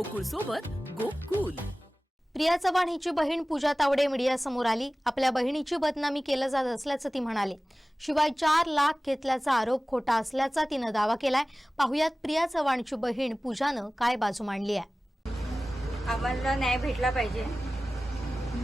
गोकुळ सोबत गोकुल. प्रिया चव्हाण हिची बहीण पूजा तावडे मीडियासमोर आली. आपल्या बहिणीची बदनामी केलं जात असल्याचं ती म्हणाली. शिवाय चार लाख घेतल्याचा आरोप खोटा असल्याचा तिनं दावा केलाय. पाहुयात प्रिया चव्हाणची बहीण पूजानं काय बाजू मांडली आहे? आम्हाला न्याय भेटला पाहिजे.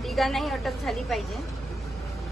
तिघांनाही अटक झाली पाहिजे.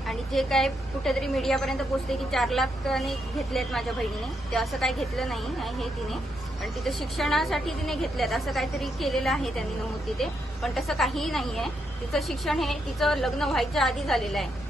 आणि जे काय कुठेतरी मीडियापर्यंत पोचते की चार लाखाने घेतलेत माझ्या बहिणीने ते असं काय घेतलं नाही हे तिने. आणि तिथं शिक्षणासाठी तिने घेतल्यात असं काहीतरी केलेलं आहे त्यांनी नमूद तिथे. पण तसं काहीही नाही आहे तिचं शिक्षण हे तिचं लग्न व्हायच्या आधी झालेलं आहे.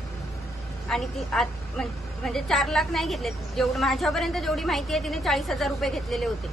आणि ती आत म्हणजे चार लाख नाही घेतलेत. जेवढं माझ्यापर्यंत जेवढी माहिती आहे तिने चाळीस हजार रुपये घेतलेले होते.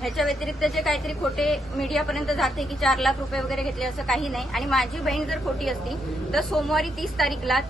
ह्याच्या व्यतिरिक्त जे काहीतरी खोटे मीडियापर्यंत जाते की चार लाख रुपये वगैरे घेतले असं काही नाही. आणि माझी बहीण जर खोटी असती तर सोमवारी तीस तारीखला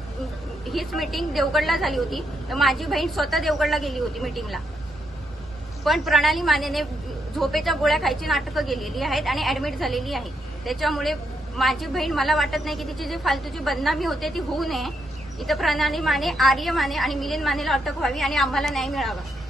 हीच मीटिंग देवगडला झाली होती. तर माझी बहीण स्वतः देवगडला गेली होती मीटिंगला पण प्रणाली मानेने झोपेच्या गोळ्या खायची नाटकं गेलेली आहेत आणि ऍडमिट झालेली आहे. त्याच्यामुळे माझी बहीण मला वाटत नाही की तिची जी फालतूची बदनामी होते ती होऊ नये. इथं प्रणाली माने आर्य माने आणि मिलिंद मानेला अटक व्हावी आणि आम्हाला न्याय मिळावा.